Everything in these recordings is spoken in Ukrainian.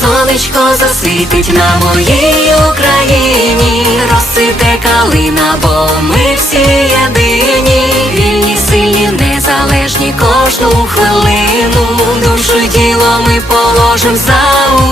Сонечко засвітить на моїй Україні, розцвіте калина, бо ми всі єдині, вільні, сильні, незалежні кожну хвилину. Душу й тіло ми положим за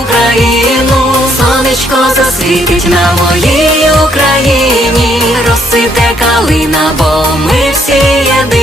Україну. Сонечко засвітить на моїй Україні, розцвіте калина, бо ми всі єдині,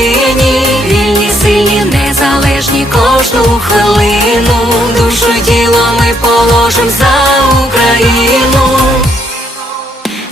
незалежні кожну хвилину. Душу й тіло ми положим за Україну.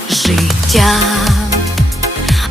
Життя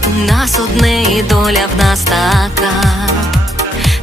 у нас одне і доля в нас така.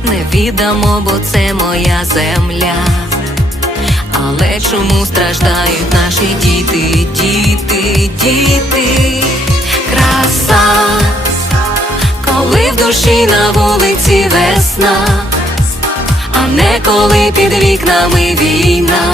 Не віддамо, бо це моя земля. Але чому страждають наші діти, діти, діти? Краса, коли в душі на вулиці весна, не коли під вікнами війна.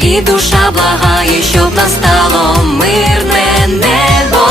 І душа благає, щоб настало мирне небо.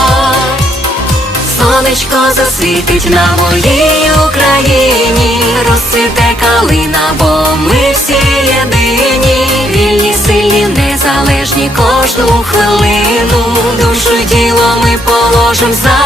Сонечко засвітить на моїй Україні, розцвіте калина, бо ми всі єдині, вільні, сильні, незалежні кожну хвилину. Душу тіло ми положим за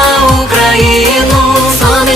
Україну.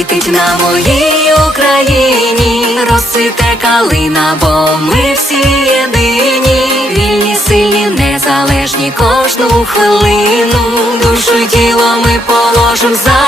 Засвітить на моїй Україні, розцвіте калина, бо ми всі єдині, вільні, сильні, незалежні кожну хвилину. Душу й тіло ми положим за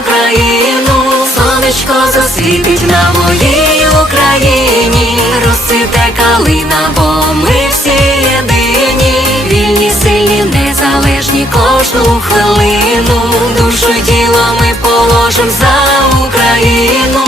Україну. Сонечко засвітить на моїй Україні, розцвіте калина, бо ми всі єдині, вільні, сильні, незалежні кожну хвилину. Душу й тіло ми положим за Україну.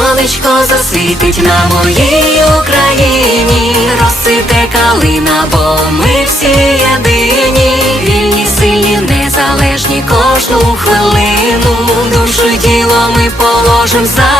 Сонечко засвітить на моїй Україні, розцвіте калина, бо ми всі єдині, вільні, сильні, незалежні кожну хвилину. Душу й тіло ми положим за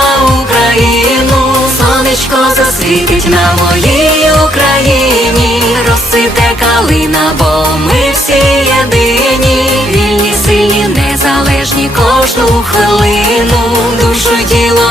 Україну. Сонечко засвітить на моїй Україні, розцвіте калина, бо ми всі єдині, вільні, сильні, незалежні кожну хвилину.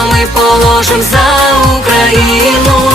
Ми положим за Україну.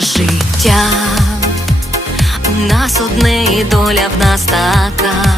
Життя у нас одне і доля в нас така.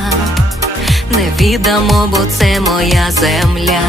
не віддамо, бо це моя земля.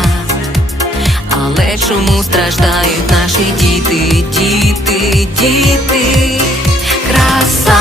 Але чому страждають наші діти, діти, діти, краса,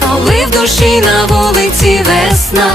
коли в душі на вулиці весна,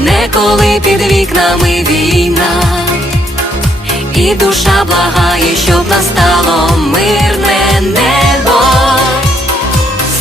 не коли під вікнами війна, і душа благає, щоб настало мирне небо.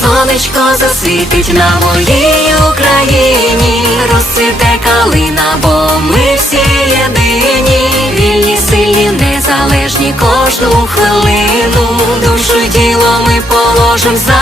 Сонечко засвітить на моїй Україні, розцвіте калина, бо ми всі єдині, вільні, сильні, незалежні кожну хвилину, душу тіло ми положим за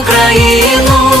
Україну,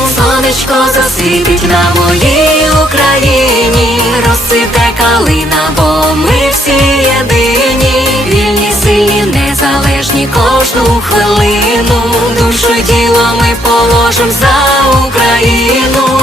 сонечко засвітить на моїй Україні, розцвіте калина, бо ми всі єдині, вільні, сильні, незалежні кожну хвилину, душу й тіло ми положим за Україну.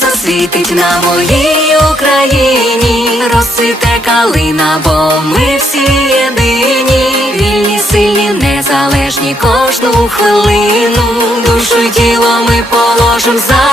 Засвітить на моїй Україні, розцвіте калина, бо ми всі єдині, вільні, сильні, незалежні кожну хвилину, душу й тіло ми положим за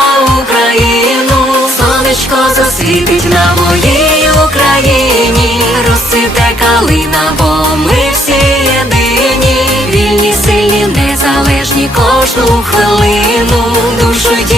Україну, сонечко засвітить на моїй Україні, розцвіте калина, бо ми всі єдині, вільні, сильні, незалежні кожну хвилину, душу й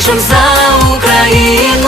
тіло за Україну.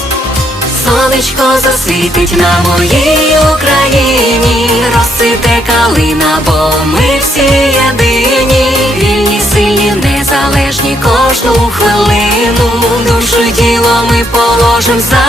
Сонечко засвітить на моїй Україні, розцвіте калина, бо ми всі єдині, вільні, сильні, незалежні кожну хвилину, душу й тіло ми положим за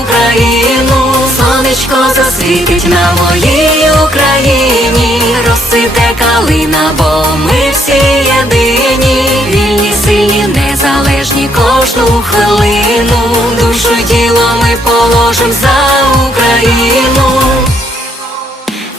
Україну, сонечко засвітить на моїй Україні, розцвіте калина, бо ми всі єдині, вільні, сильні, незалежні кожну хвилину, душу тіло ми положим за Україну.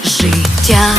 Життя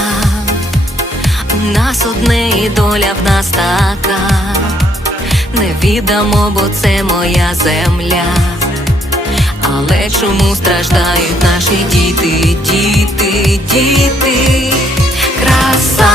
в нас одне і доля в нас така. Не віддамо, бо це моя земля. Але чому страждають наші діти, діти, діти, краса,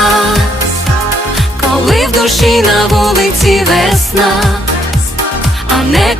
коли в душі на вулиці весна,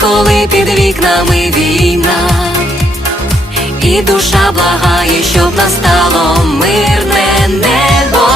коли під вікнами війна, і душа благає, щоб настало мирне небо.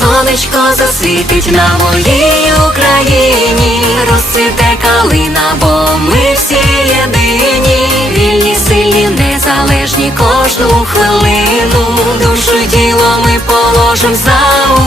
Сонечко засвітить на моїй Україні, розцвіте калина, бо ми всі єдині, вільні, сильні, незалежні кожну хвилину, душу й тіло ми положим за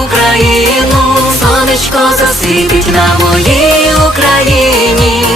Україну, сонечко засвітить на моїй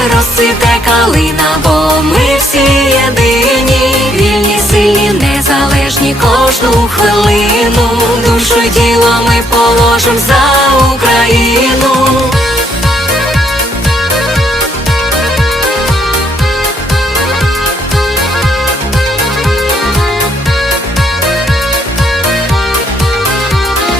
Україні, калина, бо ми всі єдині, вільні, сильні, незалежні кожну хвилину, душу діло ми положим за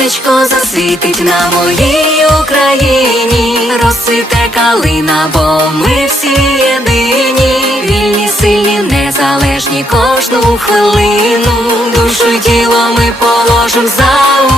Сонечко засвітить на моїй Україні, розцвіте калина, бо ми всі єдині, вільні, сильні, незалежні кожну хвилину, душу й тіло ми положим за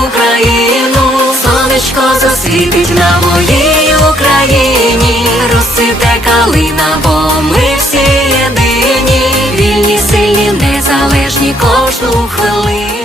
Україну. Сонечко засвітить на моїй Україні, розцвіте калина, бо ми всі єдині, вільні, сильні, незалежні кожну хвилину.